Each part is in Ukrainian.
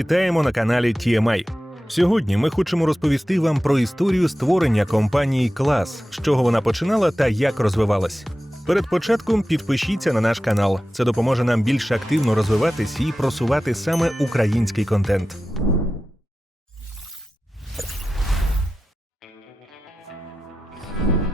Вітаємо на каналі TMI. Сьогодні ми хочемо розповісти вам про історію створення компанії Клас, з чого вона починала та як розвивалась. Перед початком підпишіться на наш канал. Це допоможе нам більш активно розвиватись і просувати саме український контент.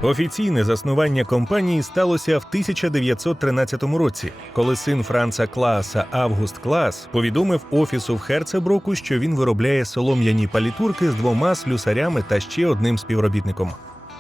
Офіційне заснування компанії сталося в 1913 році, коли син Франца Клааса Август Клас повідомив офісу в Херцеброку, що він виробляє солом'яні палітурки з двома слюсарями та ще одним співробітником.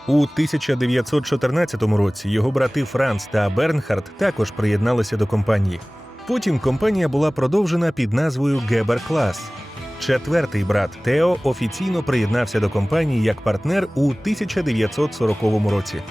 У 1914 році його брати Франц та Бернхард також приєдналися до компанії. Потім компанія була продовжена під назвою Гебер Клас. Четвертий брат Тео офіційно приєднався до компанії як партнер у 1940 році.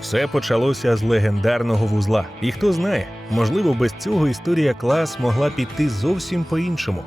Все почалося з легендарного вузла. І хто знає, можливо, без цього історія клас могла піти зовсім по-іншому.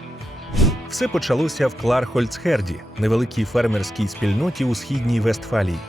Все почалося в Клархольцхерді, невеликій фермерській спільноті у східній Вестфалії.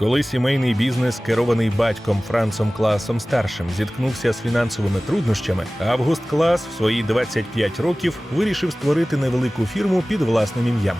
Коли сімейний бізнес, керований батьком Францом Класом старшим, зіткнувся з фінансовими труднощами, Август Клас в свої 25 років вирішив створити невелику фірму під власним ім'ям.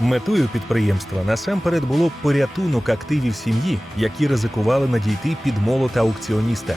Метою підприємства насамперед було порятунок активів сім'ї, які ризикували надійти під молота аукціоніста.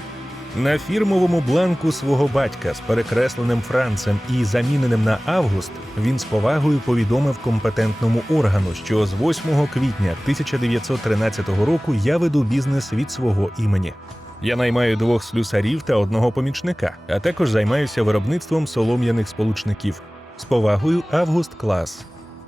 На фірмовому бланку свого батька з перекресленим Францем і заміненим на Август він з повагою повідомив компетентному органу, що з 8 квітня 1913 року я веду бізнес від свого імені. Я наймаю двох слюсарів та одного помічника, а також займаюся виробництвом солом'яних сполучників. З повагою Август Клас.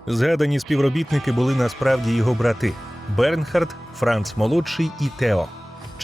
Згадані співробітники були насправді його брати Бернхард, Франц молодший і Тео.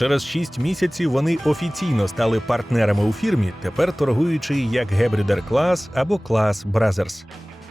Через шість місяців вони офіційно стали партнерами у фірмі, тепер торгуючи як Гебрідер Клас або Клас Бразерс.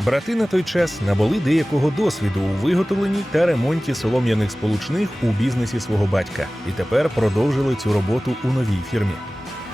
Брати на той час набули деякого досвіду у виготовленні та ремонті солом'яних сполучних у бізнесі свого батька і тепер продовжили цю роботу у новій фірмі.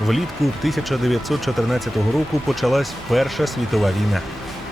Влітку 1914 року почалась Перша світова війна.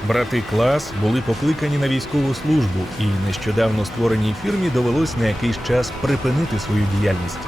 Брати Клас були покликані на військову службу, і нещодавно створеній фірмі довелось на якийсь час припинити свою діяльність.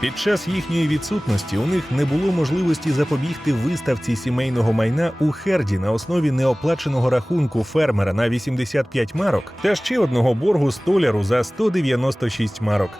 Під час їхньої відсутності у них не було можливості запобігти виставці сімейного майна у Херді на основі неоплаченого рахунку фермера на 85 марок та ще одного боргу столяру за 196 марок.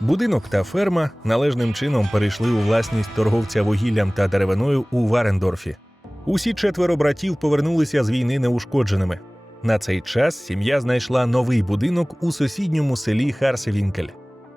Будинок та ферма належним чином перейшли у власність торговця вугіллям та деревиною у Варендорфі. Усі четверо братів повернулися з війни неушкодженими. На цей час сім'я знайшла новий будинок у сусідньому селі Харсевінкель.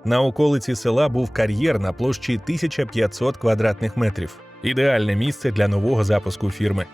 На околиці села був кар'єр на площі 1500 квадратних метрів. Ідеальне місце для нового запуску фірми.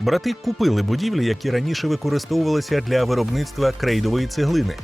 Брати купили будівлі, які раніше використовувалися для виробництва крейдової цеглини.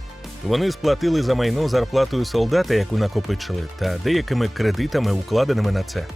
Вони сплатили за майно зарплатою солдата, яку накопичили, та деякими кредитами, укладеними на це.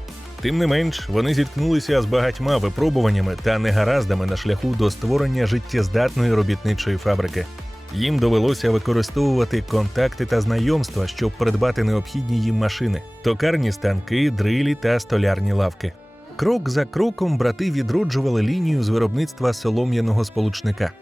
Тим не менш, вони зіткнулися з багатьма випробуваннями та негараздами на шляху до створення життєздатної робітничої фабрики. Їм довелося використовувати контакти та знайомства, щоб придбати необхідні їм машини, токарні станки, дрилі та столярні лавки. Крок за кроком брати відроджували лінію з виробництва солом'яного сполучника.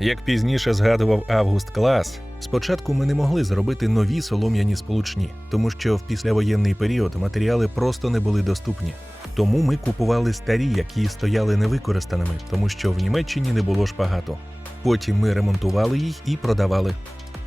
Як пізніше згадував Август Клас, спочатку ми не могли зробити нові солом'яні сполучні, тому що в післявоєнний період матеріали просто не були доступні. Тому ми купували старі, які стояли невикористаними, тому що в Німеччині не було шпагату. Потім ми ремонтували їх і продавали.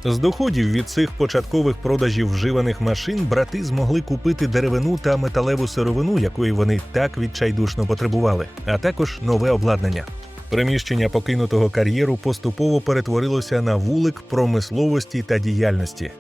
З доходів від цих початкових продажів вживаних машин брати змогли купити деревину та металеву сировину, якої вони так відчайдушно потребували, а також нове обладнання. Приміщення покинутого кар'єру поступово перетворилося на вулик промисловості та діяльності.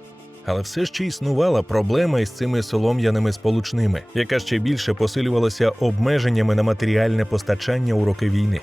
Але все ще існувала проблема із цими солом'яними сполучними, яка ще більше посилювалася обмеженнями на матеріальне постачання у роки війни.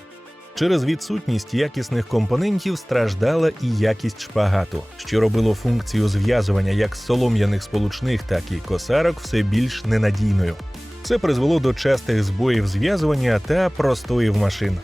Через відсутність якісних компонентів страждала і якість шпагату, що робило функцію зв'язування як солом'яних сполучних, так і косарок все більш ненадійною. Це призвело до частих збоїв зв'язування та простоїв машин.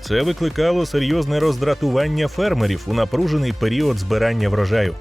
Це викликало серйозне роздратування фермерів у напружений період збирання врожаю.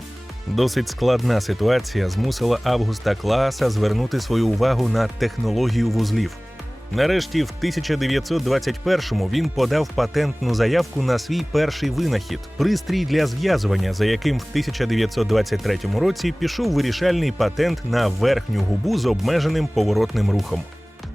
Досить складна ситуація змусила Августа Клааса звернути свою увагу на технологію вузлів. Нарешті, в 1921-му він подав патентну заявку на свій перший винахід пристрій для зв'язування, за яким в 1923 році пішов вирішальний патент на верхню губу з обмеженим поворотним рухом.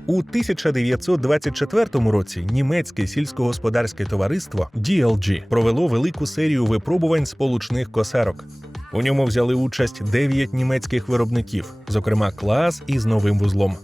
У 1924 році німецьке сільськогосподарське товариство DLG провело велику серію випробувань сполучних косарок. У ньому взяли участь 9 німецьких виробників, зокрема клас із новим вузлом.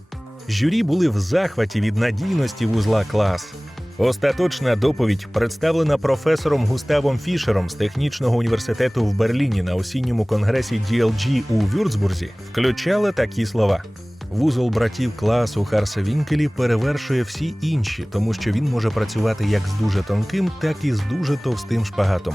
Жюрі були в захваті від надійності вузла клас. Остаточна доповідь, представлена професором Густавом Фішером з технічного університету в Берліні на осінньому конгресі DLG у Вюрцбурзі, включала такі слова: Вузол братів класу Харса Вінкелі перевершує всі інші, тому що він може працювати як з дуже тонким, так і з дуже товстим шпагатом.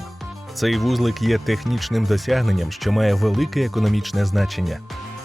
Цей вузлик є технічним досягненням, що має велике економічне значення.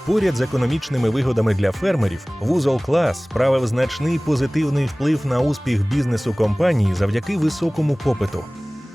Поряд з економічними вигодами для фермерів, вузол клас справив значний позитивний вплив на успіх бізнесу компанії завдяки високому попиту.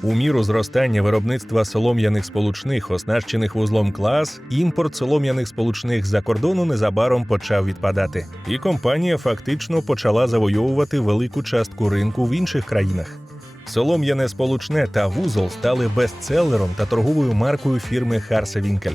У міру зростання виробництва солом'яних сполучних, оснащених вузлом клас, імпорт солом'яних сполучних з-за кордону незабаром почав відпадати, і компанія фактично почала завойовувати велику частку ринку в інших країнах. Солом'яне сполучне та вузол стали бестселером та торговою маркою фірми Харса Вінкель.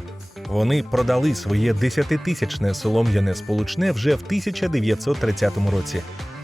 Вони продали своє десятитисячне солом'яне сполучне вже в 1930 році.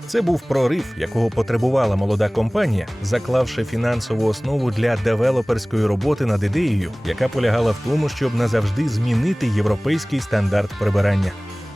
Це був прорив, якого потребувала молода компанія, заклавши фінансову основу для девелоперської роботи над ідеєю, яка полягала в тому, щоб назавжди змінити європейський стандарт прибирання.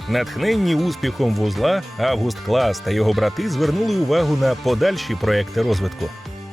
Натхненні успіхом вузла, Август Клас та його брати звернули увагу на подальші проекти розвитку.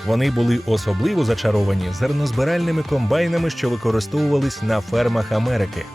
Вони були особливо зачаровані зернозбиральними комбайнами, що використовувались на фермах Америки.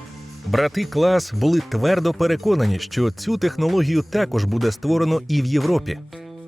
Брати клас були твердо переконані, що цю технологію також буде створено і в Європі.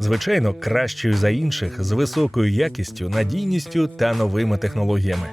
Звичайно, кращою за інших, з високою якістю, надійністю та новими технологіями.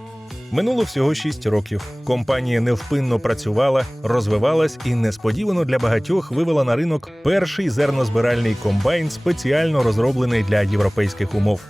Минуло всього 6 років. Компанія невпинно працювала, розвивалась і несподівано для багатьох вивела на ринок перший зернозбиральний комбайн, спеціально розроблений для європейських умов.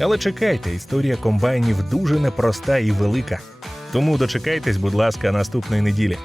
Але чекайте, історія комбайнів дуже непроста і велика. Тому дочекайтесь, будь ласка, наступної неділі.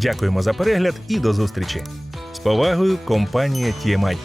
Дякуємо за перегляд і до зустрічі. З повагою, компанія TMI.